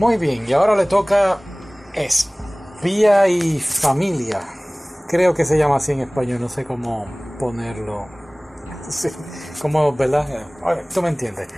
Muy bien, y ahora le toca espía y familia. Creo que se llama así en español, no sé cómo ponerlo. Sí, ¿verdad? Tú me entiendes.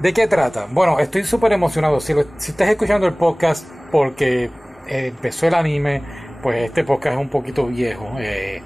¿De qué trata? Bueno, estoy súper emocionado. Si, si estás escuchando el podcast porque eh, empezó el anime, pues este podcast es un poquito viejo. Eh,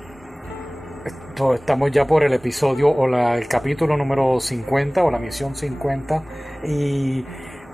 estamos ya por el episodio o la, el capítulo número 50 o la misión 50. Y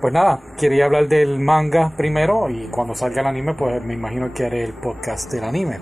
pues nada, quería hablar del manga primero y cuando salga el anime, pues me imagino que haré el podcast del anime.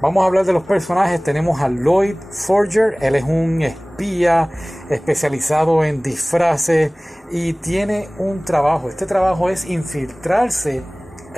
Vamos a hablar de los personajes. Tenemos a Lloyd Forger. Él es un espía especializado en disfraces y tiene un trabajo. Este trabajo es infiltrarse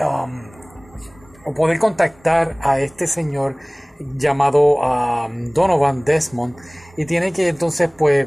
um, o poder contactar a este señor llamado um, Donovan Desmond y tiene que entonces pues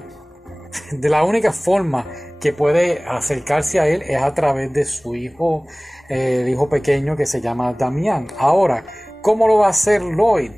de la única forma que puede acercarse a él es a través de su hijo, eh, el hijo pequeño que se llama Damián. Ahora, ¿cómo lo va a hacer Lloyd?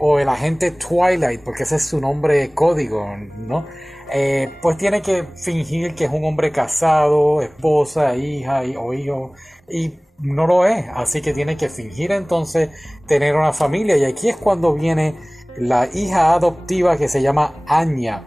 O el agente Twilight, porque ese es su nombre código, ¿no? Eh, pues tiene que fingir que es un hombre casado, esposa, hija o hijo, y no lo es, así que tiene que fingir entonces tener una familia, y aquí es cuando viene la hija adoptiva que se llama Anya.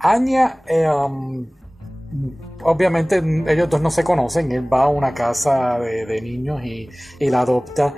Anya eh, um, obviamente ellos dos no se conocen, él va a una casa de, niños y, la adopta,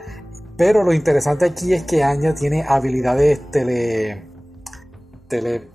pero lo interesante aquí es que Anya tiene habilidades tele... tele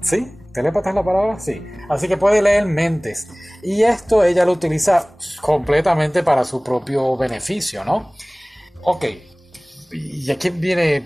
¿sí? ¿Telépata es la palabra? Sí. Así que puede leer mentes. Y esto ella lo utiliza completamente para su propio beneficio, ¿no? Ok, y aquí viene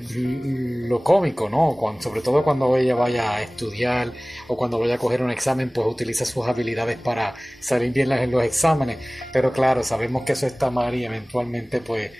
lo cómico, ¿no? Sobre todo cuando ella vaya a estudiar o cuando vaya a coger un examen, pues utiliza sus habilidades para salir bien en los exámenes. Pero claro, sabemos que eso está mal y eventualmente pues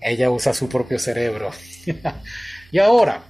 ella usa su propio cerebro. y ahora,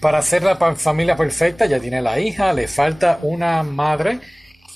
para hacer la familia perfecta, ya tiene la hija, le falta una madre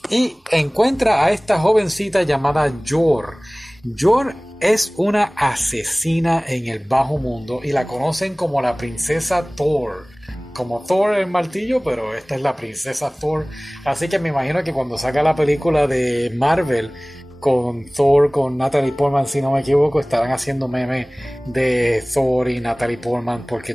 y encuentra a esta jovencita llamada Yor. Yor es una asesina en el bajo mundo y la conocen como la princesa Thor. Como Thor el martillo, pero esta es la princesa Thor. Así que me imagino que cuando saca la película de Marvel con Thor, con Natalie Portman, si no me equivoco, estarán haciendo memes de Thor y Natalie Portman porque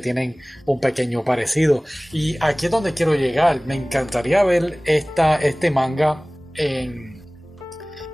tienen un pequeño parecido. Y aquí es donde quiero llegar. Me encantaría ver esta, este manga en,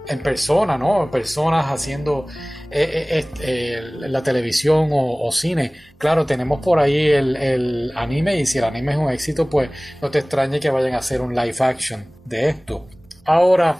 en persona, ¿no? Personas haciendo eh, eh, eh, la televisión o, cine. Claro, tenemos por ahí el, anime y si el anime es un éxito, pues no te extrañe que vayan a hacer un live action de esto. Ahora,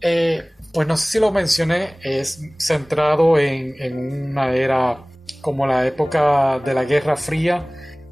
pues no sé si lo mencioné, es centrado en, en, una era como la época de la Guerra Fría.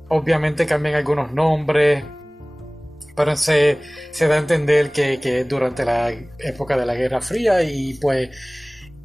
Obviamente cambian algunos nombres, pero se, se da a entender que, que durante la época de la Guerra Fría y pues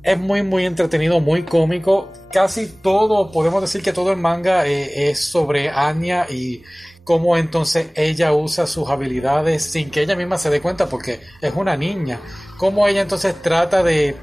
es muy, muy entretenido, muy cómico. Casi todo, podemos decir que todo el manga eh, es sobre Anya y cómo entonces ella usa sus habilidades sin que ella misma se dé cuenta porque es una niña. Cómo ella entonces trata de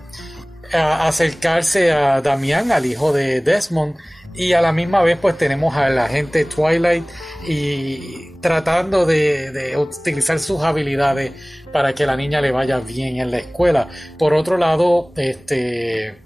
acercarse a Damián, al hijo de Desmond, y a la misma vez pues tenemos a la gente Twilight y tratando de, utilizar sus habilidades para que la niña le vaya bien en la escuela. Por otro lado, este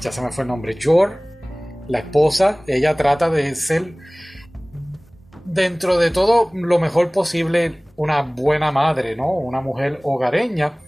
ya se me fue el nombre, Jor, la esposa, ella trata de ser dentro de todo lo mejor posible una buena madre, ¿no? Una mujer hogareña.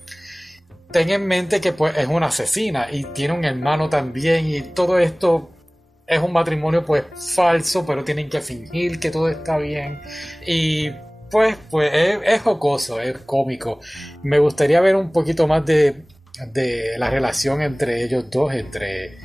Ten en mente que pues es una asesina y tiene un hermano también y todo esto es un matrimonio pues falso, pero tienen que fingir que todo está bien. Y pues, pues es, jocoso, es cómico. Me gustaría ver un poquito más de, de la relación entre ellos dos, entre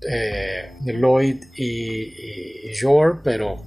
eh, Lloyd y, y, Jor, pero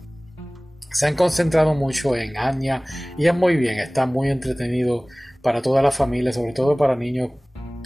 se han concentrado mucho en Anya y es muy bien, está muy entretenido para toda la familia, sobre todo para niños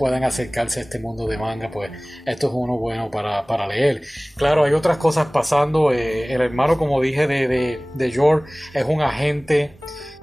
puedan acercarse a este mundo de manga, pues esto es uno bueno para, leer. Claro, hay otras cosas pasando. Eh, el hermano, como dije, de, de, de George es un agente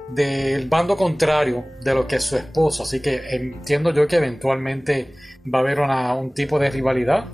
del bando contrario de lo que es su esposo. Así que entiendo yo que eventualmente va a haber una, un tipo de rivalidad.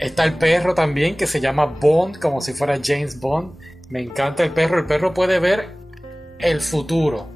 Está el perro también que se llama Bond, como si fuera James Bond. Me encanta el perro. El perro puede ver el futuro.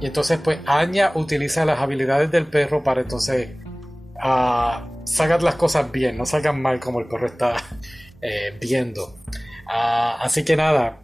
Y entonces pues Anya utiliza las habilidades del perro para entonces ah, sacad las cosas bien, no salgan mal como el perro está eh, viendo. Ah, así que nada,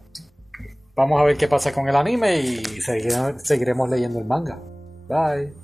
vamos a ver qué pasa con el anime y seguiremos leyendo el manga. Bye.